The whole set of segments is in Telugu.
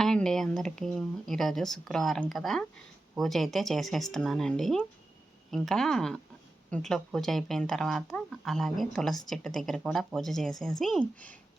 హాయ్ అండి అందరికీ. ఈరోజు శుక్రవారం కదా. పూజ అయితే చేసేస్తున్నానండి. ఇంకా ఇంట్లో పూజ అయిపోయిన తర్వాత అలాగే తులసి చెట్టు దగ్గర కూడా పూజ చేసేసి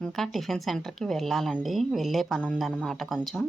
ఇంకా టిఫిన్ సెంటర్కి వెళ్ళాలండి. వెళ్ళే పని ఉందన్నమాట కొంచెం.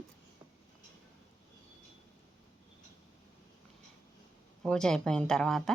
పూజ అయిపోయిన తర్వాత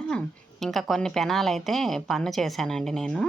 ఇంకా కొన్ని పెనాలు అయితే పన్ను చేశానండి నేను.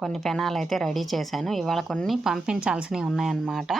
కొన్ని పెనాలు అయితే రెడీ చేశాను. ఇవాళ కొన్ని పంపించాల్సినవి ఉన్నాయన్నమాట.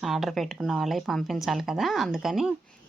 ఆర్డర్ పెట్టుకున్న వాళ్ళవి పంపించాలి కదా. అందుకని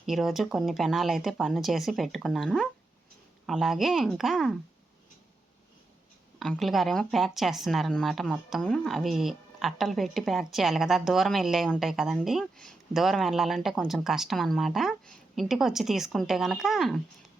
ఈరోజు కొన్ని పెనాలు అయితే పన్ను చేసి పెట్టుకున్నాను. అలాగే ఇంకా అంకుల్ గారేమో ప్యాక్ చేస్తున్నారనమాట మొత్తం. అవి అట్టలు పెట్టి ప్యాక్ చేయాలి కదా. దూరం వెళ్ళే ఉంటాయి కదండి. దూరం వెళ్ళాలంటే కొంచెం కష్టం అనమాట ఇంటికి వచ్చి తీసుకుంటే కనుక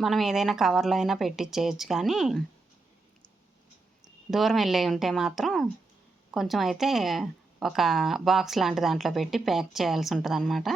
మనం ఏదైనా కవర్లో అయినా పెట్టించేయచ్చు కానీ దూరం వెళ్ళి ఉంటే మాత్రం కొంచెం అయితే ఒక బాక్స్ లాంటి దాంట్లో పెట్టి ప్యాక్ చేయాల్సి ఉంటుంది అనమాట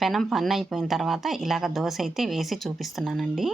పెనం పన్ను అయిపోయిన తర్వాత ఇలాగ దోశ అయితే వేసి చూపిస్తున్నానండి.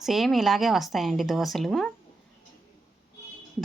సేమ్ ఇలాగే వస్తాయండి దోశలు.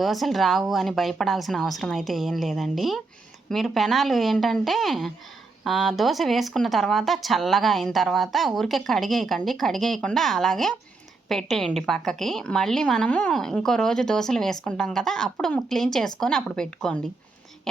దోశలు రావు అని భయపడాల్సిన అవసరం అయితే ఏం లేదండి. మీరు పెనాలు ఏంటంటే దోశ వేసుకున్న తర్వాత చల్లగా అయిన తర్వాత ఊరికే కడిగేయకండి. కడిగేయకుండా అలాగే పెట్టేయండి పక్కకి. మళ్ళీ మనము ఇంకో రోజు దోశలు వేసుకుంటాం కదా అప్పుడు క్లీన్ చేసుకొని అప్పుడు పెట్టుకోండి.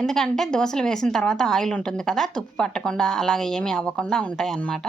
ఎందుకంటే దోశలు వేసిన తర్వాత ఆయిల్ ఉంటుంది కదా తుప్పు పట్టకుండా అలాగే ఏమీ అవ్వకుండా ఉంటాయి అన్నమాట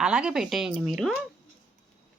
అలాగే పెట్టేయండి మీరు.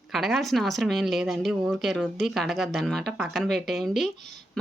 కడగాల్సిన అవసరం ఏం లేదండి ఊరికే రుద్ది కడగద్దనమాట పక్కన పెట్టేయండి.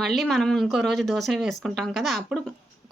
మళ్ళీ మనం ఇంకో రోజు దోశలు వేసుకుంటాం కదా అప్పుడు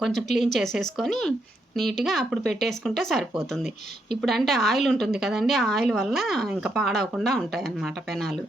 కొంచెం క్లీన్ చేసేసుకొని నీట్గా అప్పుడు పెట్టేసుకుంటే సరిపోతుంది. ఇప్పుడు అంటే ఆయిల్ ఉంటుంది కదండి ఆ ఆయిల్ వల్ల ఇంకా పాడవకుండా ఉంటాయి అన్నమాట పెనాలు.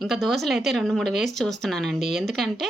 ఇంకా దోశలు అయితే రెండు మూడు వేసి చూస్తున్నానండి. ఎందుకంటే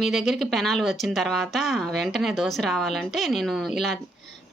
మీ దగ్గరికి పెనాలు వచ్చిన తర్వాత వెంటనే దోశ రావాలంటే నేను ఇలా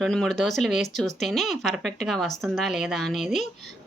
రెండు మూడు దోశలు వేసి చూస్తేనే పర్ఫెక్ట్గా వస్తుందా లేదా అనేది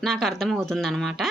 నాకు అర్థమవుతుంది అనమాట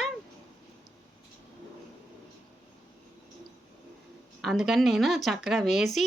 అందుకని నేను చక్కగా వేసి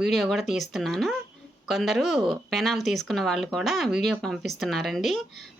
వీడియో కూడా తీస్తున్నాను. కొందరు పెనాలు తీసుకున్న వాళ్ళు కూడా వీడియో పంపిస్తున్నారండి.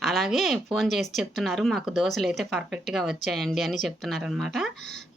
అలాగే ఫోన్ చేసి చెప్తున్నారు మాకు దోశలు అయితే పర్ఫెక్ట్గా వచ్చాయండి అని చెప్తున్నారనమాట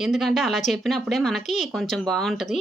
ఎందుకంటే అలా చెప్పినప్పుడే మనకి కొంచెం బాగుంటుంది.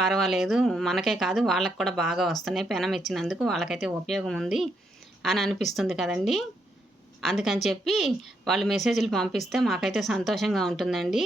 పర్వాలేదు మనకే కాదు వాళ్ళకి కూడా బాగా వస్తున్నాయి. పెనం ఇచ్చినందుకు వాళ్ళకైతే ఉపయోగం ఉంది అని అనిపిస్తుంది కదండి. అందుకని చెప్పి వాళ్ళు మెసేజ్లు పంపిస్తే మాకైతే సంతోషంగా ఉంటుందండి.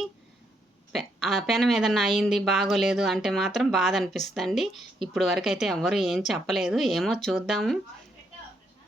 ఆ పెనం ఏదన్నా అయింది బాగోలేదు అంటే మాత్రం బాధ అనిపిస్తుందండి. ఇప్పుడు వరకు అయితే ఎవరు ఏం చెప్పలేదు. ఏమో చూద్దాము.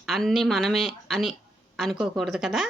అన్నీ మనమే అని అనుకోకూడదు కదా.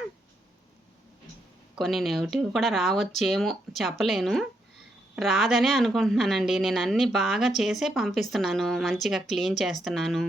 కొన్ని నెగిటివ్ కూడా రావచ్చేమో చెప్పలేను. రాదనే అనుకుంటున్నానండి. నేను అన్నీ బాగా చేసే పంపిస్తున్నాను. మంచిగా క్లీన్ చేస్తున్నాను.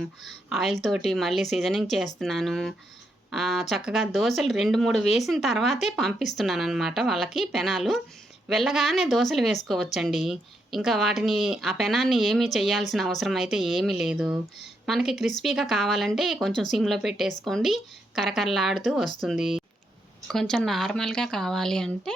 ఆయిల్ తోటి మళ్ళీ సీజనింగ్ చేస్తున్నాను. చక్కగా దోశలు రెండు మూడు వేసిన తర్వాతే పంపిస్తున్నాను అనమాట వాళ్ళకి పెనాలు. వెళ్ళగానే దోశలు వేసుకోవచ్చండి. ఇంకా వాటిని ఆ పెనాన్ని ఏమీ చేయాల్సిన అవసరం అయితే ఏమీ లేదు. మనకి క్రిస్పీగా కావాలంటే కొంచెం సిమ్లో పెట్టేసుకోండి కరకరలాడుతూ వస్తుంది. కొంచెం నార్మల్గా కావాలి అంటే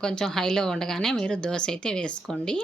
కొంచెం హైలో ఉండగానే మీరు దోశ అయితే వేసుకోండి.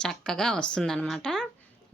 చక్కగా వస్తుందన్నమాట.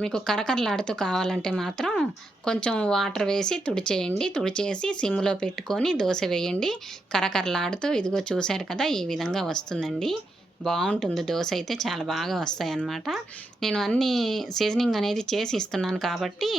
మీకు కరకరలాడుతూ కావాలంటే మాత్రం కొంచెం వాటర్ వేసి తుడిచేయండి. తుడిచేసి సిమ్లో పెట్టుకొని దోశ వేయండి. కరకరలాడుతూ ఇదిగో చూశారు కదా ఈ విధంగా వస్తుందండి. బాగుంటుంది. దోశ అయితే చాలా బాగా వస్తాయి అన్నమాట నేను అన్ని సీజనింగ్ అనేది చేసి ఇస్తున్నాను కాబట్టి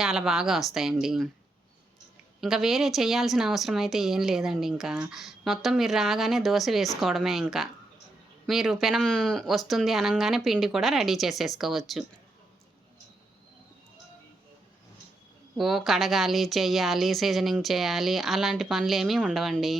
చాలా బాగా వస్తాయండి. ఇంకా వేరే చేయాల్సిన అవసరం అయితే ఏం లేదండి ఇంకా. మొత్తం మీరు రాగానే దోశ వేసుకోవడమే ఇంకా. మీరు పెనం వస్తుంది అనగానే పిండి కూడా రెడీ చేసేసుకోవచ్చు. ఓ కడగాలి చేయాలి సీజనింగ్ చేయాలి అలాంటి పనులు ఏమీ ఉండవండి.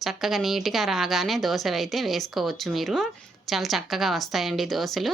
చక్కగా నీట్గా రాగానే దోశ అయితే వేసుకోవచ్చు మీరు. చాలా చక్కగా వస్తాయండి దోశలు.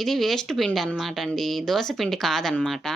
ఇది వేస్ట్ పిండి అనమాట అండి దోశ పిండి కాదనమాట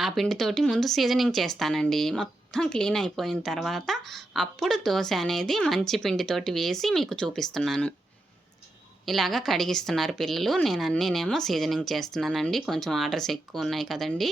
ఆ పిండితోటి ముందు సీజనింగ్ చేస్తానండి. మొత్తం క్లీన్ అయిపోయిన తర్వాత అప్పుడు దోశ అనేది మంచి పిండితోటి వేసి మీకు చూపిస్తున్నాను. ఇలాగా కడిగిస్తున్నారు పిల్లలు. నేను అన్నీనేమో సీజనింగ్ చేస్తున్నానండి. కొంచెం ఆర్డర్స్ ఎక్కువ ఉన్నాయి కదండీ.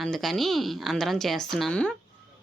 అందుకని అందరం చేస్తున్నాము.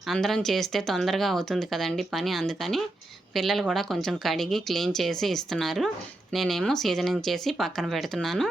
అందరం చేస్తే తొందరగా అవుతుంది కదండి పని. అందుకని పిల్లలు కూడా కొంచెం కడిగి క్లీన్ చేసి ఇస్తున్నారు. నేనేమో సీజనింగ్ చేసి పక్కన పెడుతున్నాను.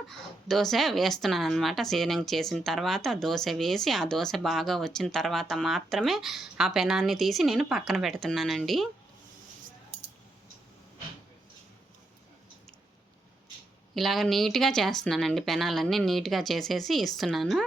దోశ వేస్తున్నాను అనమాట సీజనింగ్ చేసిన తర్వాత. దోశ వేసి ఆ దోశ బాగా వచ్చిన తర్వాత మాత్రమే ఆ పెనాన్ని తీసి నేను పక్కన పెడుతున్నానండి. ఇలాగ నీట్గా చేస్తున్నానండి పెనాలన్నీ. నీట్గా చేసేసి ఇస్తున్నాను.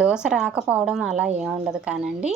దోశ రాకపోవడం అలా ఏముండదు కానండి.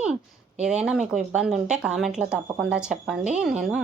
ఏదైనా మీకు ఇబ్బంది ఉంటే కామెంట్లో తప్పకుండా చెప్పండి. నేను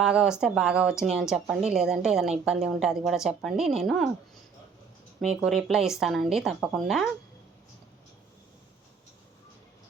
బాగా వస్తే బాగా వచ్చినాయి అని చెప్పండి. లేదంటే ఏదైనా ఇబ్బంది ఉంటే అది కూడా చెప్పండి. నేను మీకు రిప్లై ఇస్తానండి తప్పకుండా.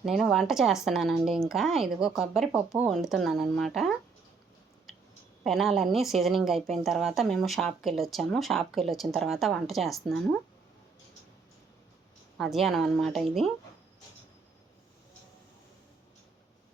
నేను వంట చేస్తున్నానండి ఇంకా. ఇదిగో కొబ్బరి పప్పు వండుతున్నాను అనమాట పెనాలన్నీ సీజనింగ్ అయిపోయిన తర్వాత మేము షాప్కి వెళ్ళి వచ్చాము షాప్కి వెళ్ళి వచ్చిన తర్వాత వంట చేస్తున్నాను. మధ్యాహ్నం అనమాట ఇది.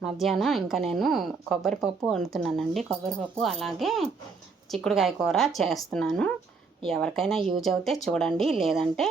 మధ్యాహ్నం ఇంకా నేను కొబ్బరి పప్పు వండుతున్నానండి. కొబ్బరి పప్పు అలాగే చిక్కుడుకాయ కూర చేస్తున్నాను. ఎవరికైనా యూజ్ అవుతే చూడండి లేదంటే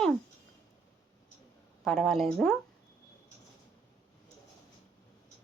పర్వాలేదు.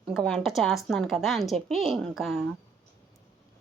ఇంకా వంట చేస్తున్నాను కదా అని చెప్పి ఇంకా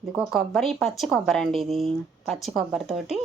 ఇదిగో కొబ్బరి పచ్చి కొబ్బరి అండి ఇది. పచ్చి కొబ్బరితోటి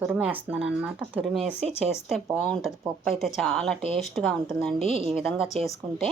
తురిమేస్తున్నాను అనమాట తురిమేసి చేస్తే బాగుంటుంది. పప్పు అయితే చాలా టేస్ట్గా ఉంటుందండి. ఈ విధంగా చేసుకుంటే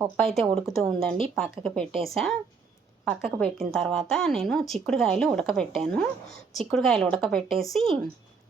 పప్పు అయితే ఉడుకుతూ ఉందండి. పక్కకి పెట్టేసా. పక్కకు పెట్టిన తర్వాత నేను చిక్కుడుకాయలు ఉడకబెట్టాను. చిక్కుడుకాయలు ఉడకబెట్టేసి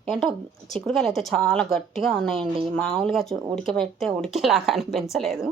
ఏంటో చిక్కుడుకాయలు అయితే చాలా గట్టిగా ఉన్నాయండి. మామూలుగా చూ ఉడకబెడితే ఉడికేలాగా అనిపించలేదు.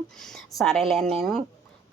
సరేలే నేను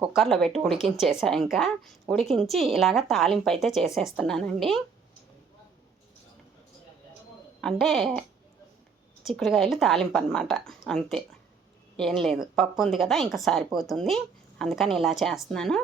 కుక్కర్లో పెట్టి ఉడికించేసా ఇంకా. ఉడికించి ఇలాగ తాలింపు అయితే చేసేస్తున్నానండి. అంటే చిక్కుడుకాయలు తాలింపు అనమాట అంతే. ఏం లేదు. పప్పు ఉంది కదా ఇంకా సరిపోతుంది. అందుకని ఇలా చేస్తున్నాను.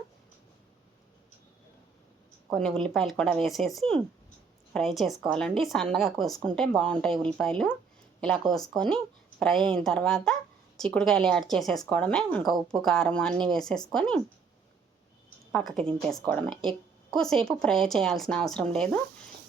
కొన్ని ఉల్లిపాయలు కూడా వేసేసి ఫ్రై చేసుకోవాలండి. సన్నగా కోసుకుంటే బాగుంటాయి ఉల్లిపాయలు. ఇలా కోసుకొని ఫ్రై అయిన తర్వాత చిక్కుడుకాయలు యాడ్ చేసేసుకోవడమే ఇంకా ఉప్పు కారం అన్నీ వేసేసుకొని పక్కకి దింపేసుకోవడమే. ఎక్కువసేపు ఫ్రై చేయాల్సిన అవసరం లేదు.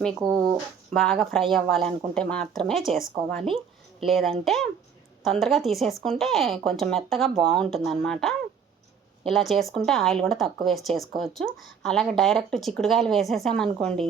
మీకు బాగా ఫ్రై అవ్వాలి అనుకుంటే మాత్రమే చేసుకోవాలి. లేదంటే తొందరగా తీసేసుకుంటే కొంచెం మెత్తగా బాగుంటుంది అనమాట ఇలా చేసుకుంటే ఆయిల్ కూడా తక్కువ వేసి చేసుకోవచ్చు. అలాగే డైరెక్ట్ చిక్కుడుగాయలు వేసేసామనుకోండి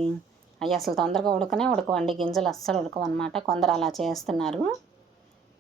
అవి అసలు తొందరగా ఉడకనే ఉడకవండి. గింజలు అస్సలు ఉడకవన్నమాట. కొందరు అలా చేస్తున్నారు.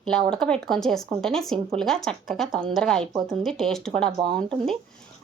ఇలా ఉడకబెట్టుకొని చేసుకుంటేనే సింపుల్గా చక్కగా తొందరగా అయిపోతుంది. టేస్ట్ కూడా బాగుంటుంది.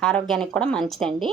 ఆరోగ్యానికి కూడా మంచిదండి.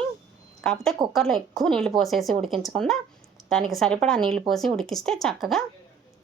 కాకపోతే కుక్కర్లో ఎక్కువ నీళ్ళు పోసేసి ఉడికించకుండా దానికి సరిపడా నీళ్ళు పోసి ఉడికిస్తే చక్కగా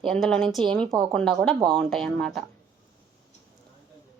ఎందులో నుంచి ఏమీ పోకుండా కూడా బాగుంటాయి అన్నమాట.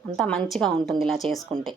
అంతా మంచిగా ఉంటుంది ఇలా చేసుకుంటే.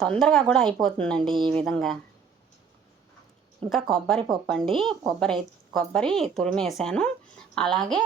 తొందరగా కూడా అయిపోతుందండి ఈ విధంగా. ఇంకా కొబ్బరి పప్పు అండి. కొబ్బరి కొబ్బరి తురిమేసాను అలాగే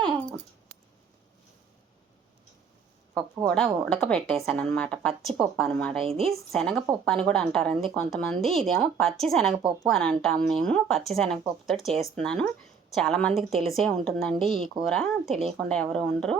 పప్పు కూడా ఉడకపెట్టేశాను అనమాట పచ్చిపప్పు అనమాట ఇది. శనగపప్పు అని కూడా అంటారండి కొంతమంది. ఇదేమో పచ్చి శనగపప్పు అని అంటాం మేము. పచ్చి శనగపప్పుతో చేస్తున్నాను. చాలామందికి తెలిసే ఉంటుందండి ఈ కూర. తెలియకుండా ఎవరు ఉండరు.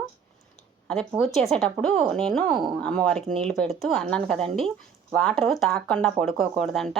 అదే పూజ చేసేటప్పుడు నేను అమ్మవారికి నీళ్ళు పెడుతూ అన్నాను కదండి వాటర్ తాగకుండా పడుకోకూడదంట.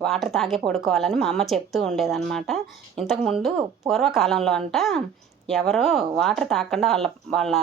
వాటర్ తాగే పడుకోవాలని మా అమ్మ చెప్తూ ఉండేదన్నమాట. ఇంతకుముందు పూర్వకాలంలో అంట ఎవరో వాటర్ తాగకుండా వాళ్ళ వాళ్ళ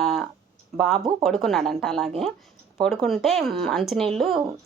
బాబు పడుకున్నాడంట అలాగే. పడుకుంటే మంచినీళ్ళు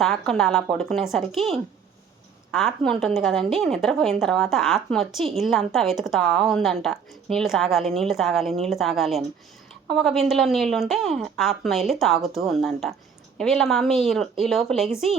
తాగకుండా అలా పడుకునేసరికి ఆత్మ ఉంటుంది కదండి నిద్రపోయిన తర్వాత ఆత్మ వచ్చి ఇల్లంతా వెతుకుతా ఉందంట. నీళ్ళు తాగాలి నీళ్ళు తాగాలి నీళ్ళు తాగాలి అని. ఒక బిందులో నీళ్ళు ఉంటే ఆత్మ వెళ్ళి తాగుతూ ఉందంట. వీళ్ళ మమ్మీ ఈ ఈ లోపు లెగిసి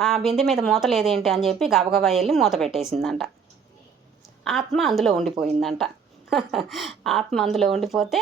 ఆ బిందె మీద మూత లేదేంటి అని చెప్పి గబగబా వెళ్ళి మూత పెట్టేసిందంట. ఆత్మ అందులో ఉండిపోయిందంట. ఆత్మ అందులో ఉండిపోతే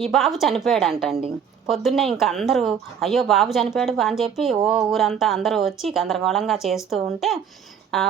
ఈ బాబు చనిపోయాడంటండి. పొద్దున్నే ఇంకా అందరూ అయ్యో బాబు చనిపోయాడు అని చెప్పి ఓ ఊరంతా అందరూ వచ్చి గందరగోళంగా చేస్తూ ఉంటే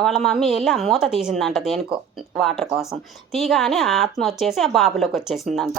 వాళ్ళ మమ్మీ వెళ్ళి ఆ మూత తీసిందంట దేనికో వాటర్ కోసం. తీగానే ఆత్మ వచ్చేసి ఆ బాబులోకి వచ్చేసిందంట.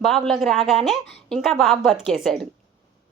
బాబులోకి రాగానే ఇంకా బాబు బతికేశాడు.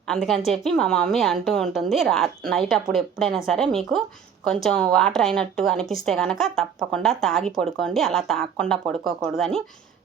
అందుకని చెప్పి మా మమ్మీ అంటూ ఉంటుంది రా నైట్ అప్పుడు ఎప్పుడైనా సరే మీకు కొంచెం వాటర్ అయినట్టు అనిపిస్తే కనుక తప్పకుండా తాగి పడుకోండి అలా తాగకుండా పడుకోకూడదని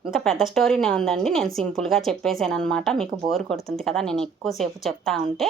ఇంకా పెద్ద స్టోరీనే ఉందండి. నేను సింపుల్గా చెప్పేసాను అనమాట మీకు బోర్ కొడుతుంది కదా నేను ఎక్కువసేపు చెప్తా ఉంటే.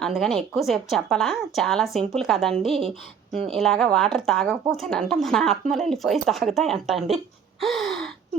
అందుకని ఎక్కువసేపు చెప్పలా. చాలా సింపుల్ కదండి. ఇలాగ వాటర్ తాగకపోతేనంట మన ఆత్మలు వెళ్ళిపోయి తాగుతాయంట అండి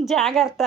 జాగ్రత్త.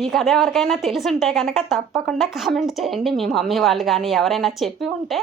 ఈ కథ ఎవరికైనా తెలుసుంటే కనుక తప్పకుండా కామెంట్ చేయండి. మీ మమ్మీ వాళ్ళు కానీ ఎవరైనా చెప్పి ఉంటే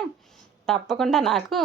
తప్పకుండా నాకు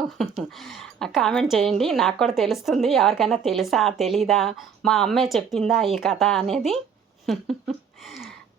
కామెంట్ చేయండి. నాకు కూడా తెలుస్తుంది. ఎవరికైనా తెలుసా? తెలీదా? మా అమ్మే చెప్పిందా ఈ కథ అనేది?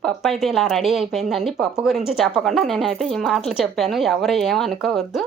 పప్పు అయితే ఇలా రెడీ అయిపోయిందండి. పప్పు గురించి చెప్పకుండా నేనైతే ఈ మాటలు చెప్పాను. ఎవరు ఏమనుకోవద్దు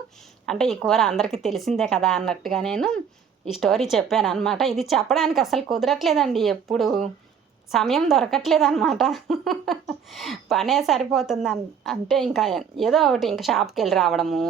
అంటే ఈ కూర అందరికీ తెలిసిందే కదా అన్నట్టుగా నేను ఈ స్టోరీ చెప్పాను అనమాట ఇది చెప్పడానికి అసలు కుదరట్లేదండి ఎప్పుడు. సమయం దొరకట్లేదు అనమాట పనే సరిపోతుంది అన్- అంటే ఇంకా ఏదో ఒకటి ఇంకా షాప్కి వెళ్ళి రావడము.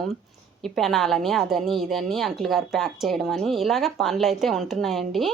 ఈ పెనాలని అదని ఇదని అంకుల్ గారు ప్యాక్ చేయడం అని ఇలాగ పనులు అయితే ఉంటున్నాయండి.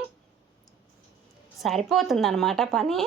సరిపోతుందన్నమాట పని.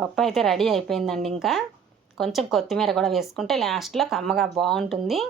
పప్పు అయితే రెడీ అయిపోయిందండి ఇంకా. కొంచెం కొత్తిమీర కూడా వేసుకుంటే లాస్ట్లో కమ్మగా బాగుంటుంది.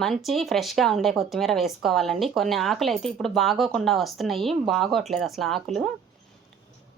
మంచి ఫ్రెష్గా ఉండే కొత్తిమీర వేసుకోవాలండి. కొన్ని ఆకులు అయితే ఇప్పుడు బాగోకుండా వస్తున్నాయి. బాగోట్లేదు అసలు ఆకులు.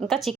ఇంకా చిక్